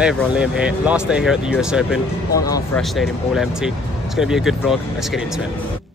Hey everyone, Liam here. Last day here at the US Open on Arthur Ashe Stadium, all empty. It's going to be a good vlog. Let's get into it.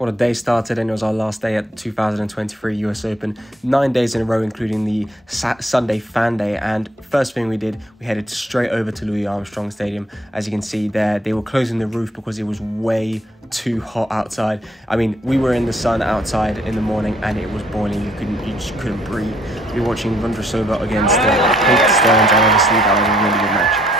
Well, the day started and it was our last day at 2023 US Open. Nine days in a row, including the Sunday fan day. And first thing we did, we headed straight over to Louis Armstrong Stadium. As you can see there, they were closing the roof because it was way too hot outside. I mean, we were in the sun outside in the morning and it was boiling. You couldn't, you just couldn't breathe. We were watching Vondrousova against uh, Kate Stearns, and obviously that was a really good match.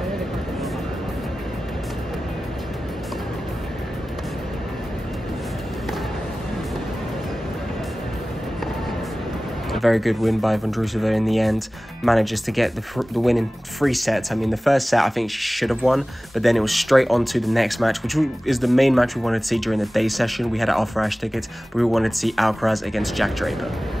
Very good win by Vondrousova in the end. Manages to get the, the win in three sets. I mean, the first set I think she should have won, but then it was straight on to the next match, which is the main match we wanted to see during the day session. We had an Arthur Ashe tickets, but we wanted to see Alcaraz against Jack Draper.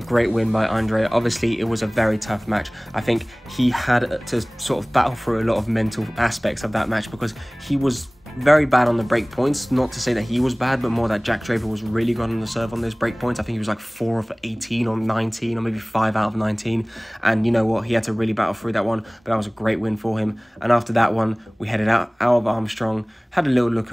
A great win by Andrey. Obviously, it was a very tough match. I think he had to sort of battle through a lot of mental aspects of that match because he was very bad on the break points. Not to say that he was bad, but more that Jack Draper was really good on the serve on those break points. I think he was like 4 of 18 or 19 or maybe 5 out of 19. And you know what? He had to really battle through that one, but that was a great win for him. And after that one, we headed out, out of Armstrong, had a little look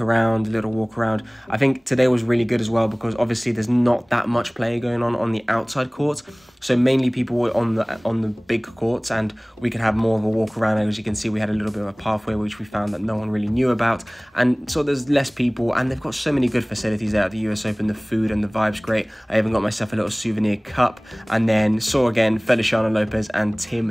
around, a little walk around. I think today was really good as well because obviously there's not that much play going on on the outside courts. So mainly people were on the on the big courts, and we could have more of a walk around. As you can see, we had a little bit of a pathway which we found that no one really knew about, and so there's less people, and they've got so many good facilities there at the US Open. The food and the vibes great. I even got myself a little souvenir cup, and then saw again Feliciano Lopez and Tim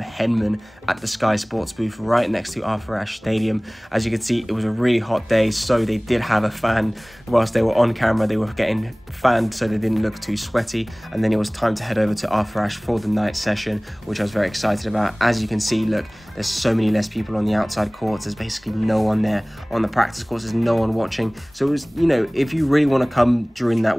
Henman at the Sky Sports booth right next to Arthur Ashe Stadium. As you can see, it was a really hot day, so they did have a fan whilst they were on camera. They were getting fanned so they didn't look too sweaty, and then it was time to head over to Arthur Ashe for the night session, which I was very excited about. As you can see, look, there's so many less people on the outside courts. There's basically no one there on the practice courts. There's no one watching. So it was, you know, if you really want to come during that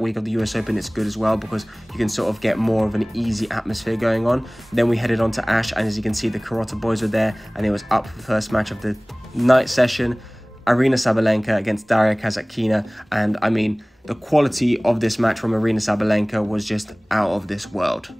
week of the US Open, it's good as well because you can sort of get more of an easy atmosphere going on. Then we headed on to Ashe, and as you can see, the Carota boys were there, and it was up for the first match of the night session. Aryna Sabalenka against Daria Kasatkina, and I mean, the quality of this match from Aryna Sabalenka was just out of this world.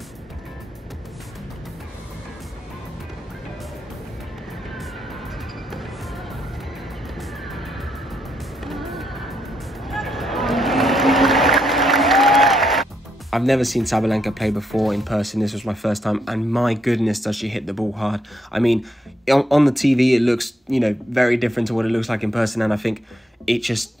I've never seen Sabalenka play before in person. This was my first time, and my goodness, does she hit the ball hard. I mean, on, on the TV, it looks, you know, very different to what it looks like in person, and I think it just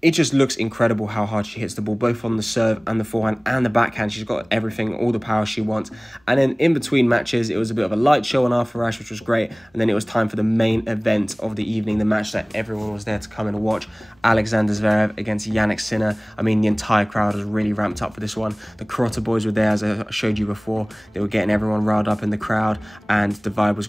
it just looks incredible how hard she hits the ball, both on the serve and the forehand and the backhand. She's got everything, all the power she wants. And then in between matches, it was a bit of a light show on Arthur Ashe, which was great. And then it was time for the main event of the evening, the match that everyone was there to come and watch. Alexander Zverev against Jannik Sinner. I mean, the entire crowd was really ramped up for this one. The Carota boys were there, as I showed you before. They were getting everyone riled up in the crowd, and the vibe was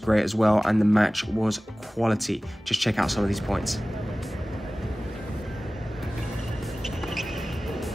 great as well. And the match was quality. Just check out some of these points.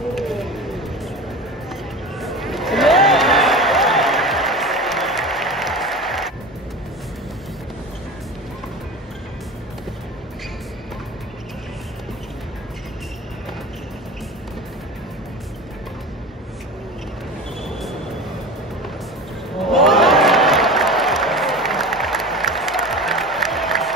Thank you.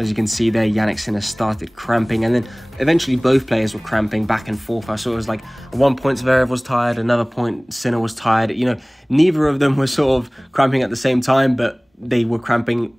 As you can see there, Jannik Sinner started cramping, and then eventually both players were cramping back and forth. I saw it was like one point Zverev was tired, another point Sinner was tired. You know, neither of them were sort of cramping at the same time, but they were cramping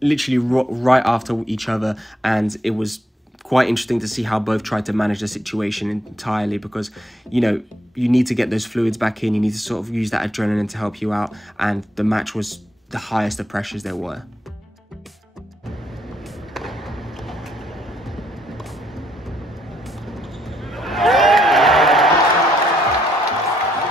literally right after each other, and it was quite interesting to see how both tried to manage the situation entirely because you know you need to get those fluids back in you need to sort of use that adrenaline to help you out and the match was the highest of pressures there were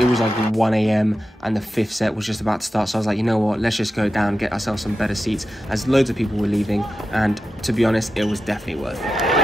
it was like 1 a.m. and the fifth set was just about to start. So I was like, you know what, let's just go down, get ourselves some better seats, as loads of people were leaving. And to be honest, it was definitely worth it.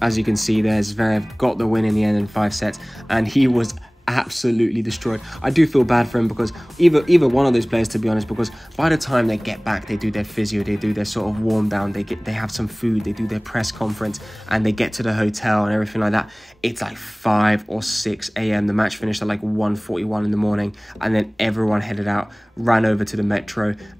As you can see, there's Zverev got the win in the end in five sets, and he was absolutely destroyed. I do feel bad for him because either either one of those players, to be honest, because by the time they get back, they do their physio, they do their sort of warm down, they get they have some food, they do their press conference, and they get to the hotel and everything like that. It's like five or six a.m. The match finished at like 1.41 in the morning, and then everyone headed out, ran over to the metro,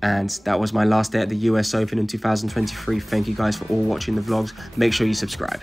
and that was my last day at the US Open in 2023. Thank you guys for all watching the vlogs. Make sure you subscribe.